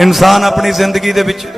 ਇਨਸਾਨ ਆਪਣੀ ਜ਼ਿੰਦਗੀ ਦੇ ਵਿੱਚ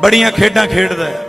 ਬੜੀਆਂ ਖੇਡਾਂ ਖੇਡਦਾ ਹੈ।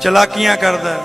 ਚਲਾਕੀਆਂ ਕਰਦਾ ਹੈ।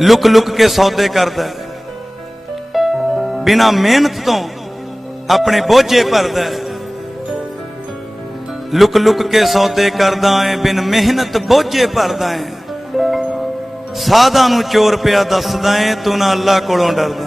ਲੁਕ ਲੁਕ ਕੇ ਸੌਦੇ ਕਰਦਾ ਹੈ। ਬਿਨਾ ਮਿਹਨਤ ਤੋਂ ਆਪਣੇ ਬੋਝੇ ਭਰਦਾ ਹੈ। ਲੁਕ ਲੁਕ ਕੇ ਸੌਦੇ ਕਰਦਾ ਏ ਬਿਨ ਮਿਹਨਤ ਬੋਝੇ ਭਰਦਾ ਏ ਸਾਧਾਂ ਨੂੰ ਚੋਰ ਪਿਆ ਦੱਸਦਾ ਏ, ਤੂੰ ਨਾ ਅੱਲਾ ਕੋਲੋਂ ਡਰਦਾ।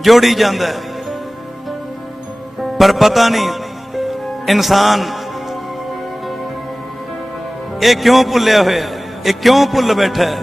ਜੋੜੀ ਜਾਂਦਾ ਪਰ ਪਤਾ ਨਹੀਂ ਇਨਸਾਨ ਇਹ ਕਿਉਂ ਭੁੱਲਿਆ ਹੋਇਆ, ਇਹ ਕਿਉਂ ਭੁੱਲ ਬੈਠਾ ਹੈ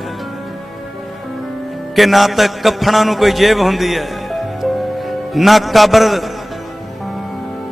ਕਿ ਨਾ ਤਾਂ ਕਫਣਾ ਨੂੰ ਕੋਈ ਜੇਬ ਹੁੰਦੀ ਹੈ, ਨਾ ਕਬਰ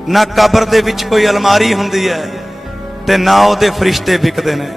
ਨਾ ਕਬਰ ਦੇ ਵਿੱਚ ਕੋਈ ਅਲਮਾਰੀ ਹੁੰਦੀ ਹੈ ਤੇ ਨਾ ਉਹਦੇ ਫਰਿਸ਼ਤੇ ਵਿਕਦੇ ਨੇ।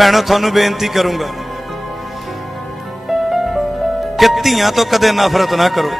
ਭੈਣੋ, ਤੁਹਾਨੂੰ ਬੇਨਤੀ ਕਰੂੰਗਾ ਕਿ ਧੀਆਂ ਤੋਂ ਕਦੇ ਨਫ਼ਰਤ ਨਾ ਕਰੋ।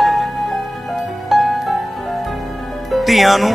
ਧੀਆਂ ਨੂੰ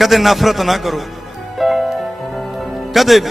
ਕਦੇ ਨਫ਼ਰਤ ਨਾ ਕਰੋ। ਕਦੇ ਵੀ।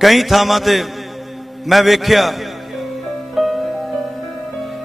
ਕਈ ਥਾਵਾਂ ਤੇ ਮੈਂ ਵੇਖਿਆ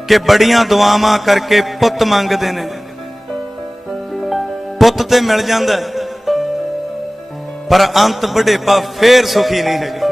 ਕਿ ਬੜੀਆਂ ਦੁਆਵਾਂ ਕਰਕੇ ਪੁੱਤ ਮੰਗਦੇ ਨੇ। ਪੁੱਤ ਤੇ ਮਿਲ ਜਾਂਦਾ ਪਰ ਅੰਤ ਬੁਢੇਪਾ ਫੇਰ ਸੁਖੀ ਨਹੀਂ ਹੈਗਾ।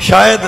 ਸ਼ਾਇਦ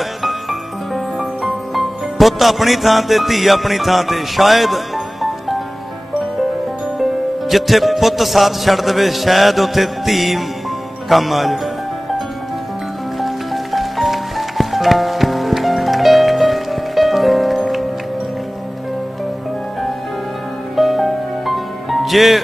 ਪੁੱਤ ਆਪਣੀ ਥਾਂ ਤੇ, ਧੀ ਆਪਣੀ ਥਾਂ ਤੇ, ਸ਼ਾਇਦ ਜਿੱਥੇ ਪੁੱਤ ਸਾਥ ਛੱਡ ਦੇਵੇ, ਸ਼ਾਇਦ ਉੱਥੇ ਧੀ ਕੰਮ ਆ ਜਾਵੇ। ਜੇ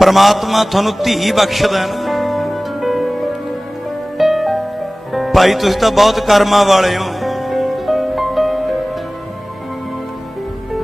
ਪ੍ਰਮਾਤਮਾ ਤੁਹਾਨੂੰ ਧੀ ਬਖਸ਼ਦਾ ਹੈ ਨਾ, ਭਾਈ ਤੁਸੀਂ ਤਾਂ ਬਹੁਤ ਕਰਮਾਂ ਵਾਲੇ ਹੋ।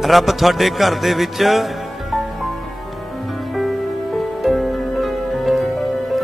ਰੱਬ ਤੁਹਾਡੇ ਘਰ ਦੇ ਵਿੱਚ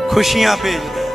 ਖੁਸ਼ੀਆਂ ਭੇਜਦਾ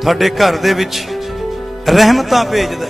ਤੁਹਾਡੇ ਘਰ ਦੇ ਵਿੱਚ ਰਹਿਮਤਾਂ ਭੇਜਦਾ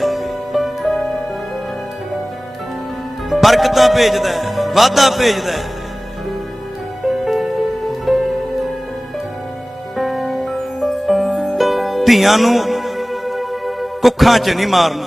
ਬਰਕਤਾਂ ਭੇਜਦਾ ਹੈ, ਵਾਧਾ ਭੇਜਦਾ ਹੈ। ਧੀਆਂ ਨੂੰ ਕੁੱਖਾਂ 'ਚ ਨਹੀਂ ਮਾਰਨਾ।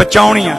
ਬਚਾਉਣੀਆਂ।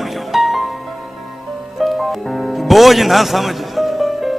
ਬੋਝ ਨਾ ਸਮਝ।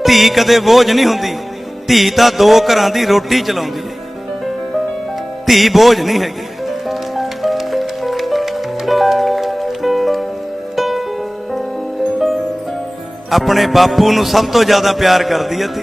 ਧੀ ਕਦੇ ਬੋਝ ਨਹੀਂ ਹੁੰਦੀ। ਧੀ ਤਾਂ ਦੋ ਘਰਾਂ ਦੀ ਰੋਟੀ ਚਲਾਉਂਦੀ ਹੈ। ਧੀ ਬੋਝ ਨਹੀਂ ਹੈਗੀ। ਆਪਣੇ ਬਾਪੂ ਨੂੰ ਸਭ ਤੋਂ ਜ਼ਿਆਦਾ ਪਿਆਰ ਕਰਦੀ ਹੈ ਧੀ।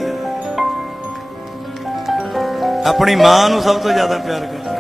ਆਪਣੀ ਮਾਂ ਨੂੰ ਸਭ ਤੋਂ ਜ਼ਿਆਦਾ ਪਿਆਰ ਕਰਦੀ ਹੈ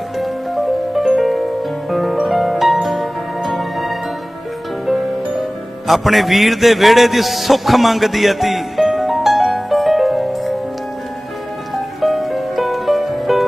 ਆਪਣੇ ਵੀਰ ਦੇ ਵਿਹੜੇ ਦੀ ਸੁੱਖ ਮੰਗਦੀ ਹੈ ਧੀ।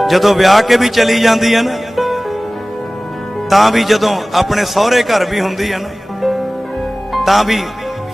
ਜਦੋਂ ਵਿਆਹ ਕੇ ਵੀ ਚਲੀ ਜਾਂਦੀ ਹੈ ਨਾ, ਤਾਂ ਵੀ ਜਦੋਂ ਆਪਣੇ ਸਹੁਰੇ ਘਰ ਵੀ ਹੁੰਦੀ ਹੈ ਨਾ, ਤਾਂ ਵੀ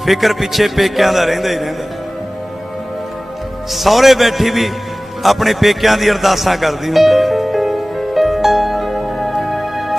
ਫਿਕਰ ਪਿੱਛੇ ਪੇਕਿਆਂ ਦਾ ਰਹਿੰਦਾ ਹੀ ਰਹਿੰਦਾ। ਸਹੁਰੇ ਬੈਠੀ ਵੀ ਆਪਣੇ ਪੇਕਿਆਂ ਦੀ ਅਰਦਾਸਾਂ ਕਰਦੀ ਹੁੰਦੀ ਹੈ।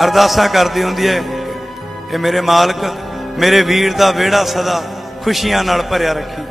ਅਰਦਾਸਾਂ ਕਰਦੀ ਹੁੰਦੀ ਹੈ ਕਿ ਮੇਰੇ ਮਾਲਕ, ਮੇਰੇ ਵੀਰ ਦਾ ਵਿਹੜਾ ਸਦਾ ਖੁਸ਼ੀਆਂ ਨਾਲ ਭਰਿਆ ਰੱਖੀ।